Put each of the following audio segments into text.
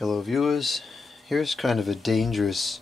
Hello viewers, here's kind of a dangerous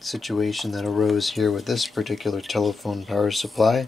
situation that arose here with this particular telephone power supply.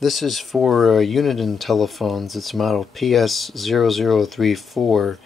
This is for uh, Uniden telephones, it's model PS0034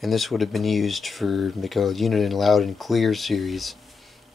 and this would have been used for the Uniden Loud and Clear series,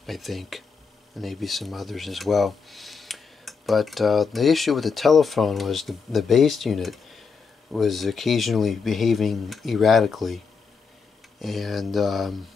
I think, and maybe some others as well. But uh, the issue with the telephone was the, the base unit was occasionally behaving erratically and um,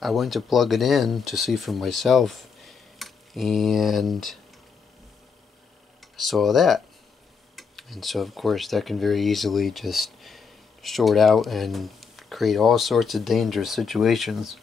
I went to plug it in to see for myself and saw that. And so of course that can very easily just short out and create all sorts of dangerous situations.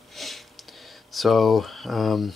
So um,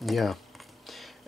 yeah.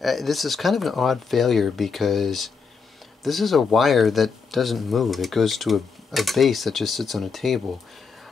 Uh, this is kind of an odd failure because this is a wire that doesn't move. It goes to a, a base that just sits on a table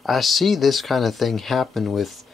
I see this kind of thing happen with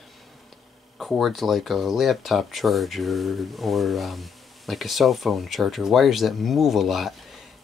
cords like a laptop charger or um, like a cell phone charger, wires that move a lot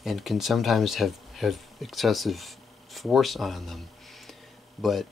and can sometimes have, have excessive force on them. But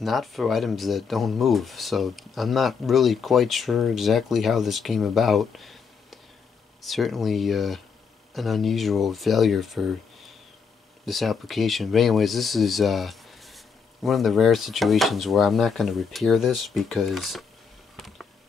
not for items that don't move. So I'm not really quite sure exactly how this came about. Certainly uh, an unusual failure for this application. But anyways, this is uh, one of the rare situations where I'm not going to repair this because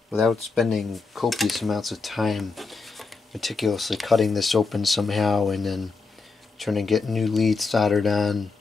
without spending copious amounts of time meticulously cutting this open somehow and then trying to get new leads soldered on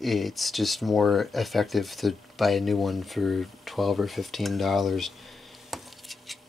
it's just more effective to buy a new one for 12 or 15 dollars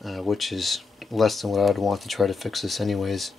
uh, which is less than what I would want to try to fix this anyways.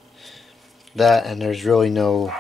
That and there's really no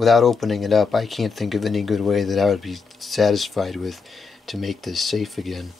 without opening it up, I can't think of any good way that I would be satisfied with to make this safe again.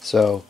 So,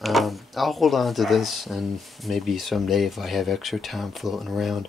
um, I'll hold on to this, and maybe someday if I have extra time floating around,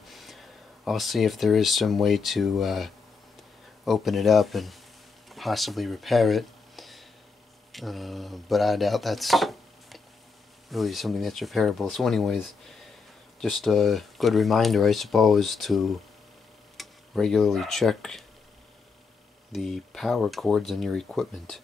I'll see if there is some way to uh, open it up and possibly repair it. Uh, but I doubt that's really something that's repairable. So anyways, just a good reminder, I suppose, to regularly check the power cords on your equipment.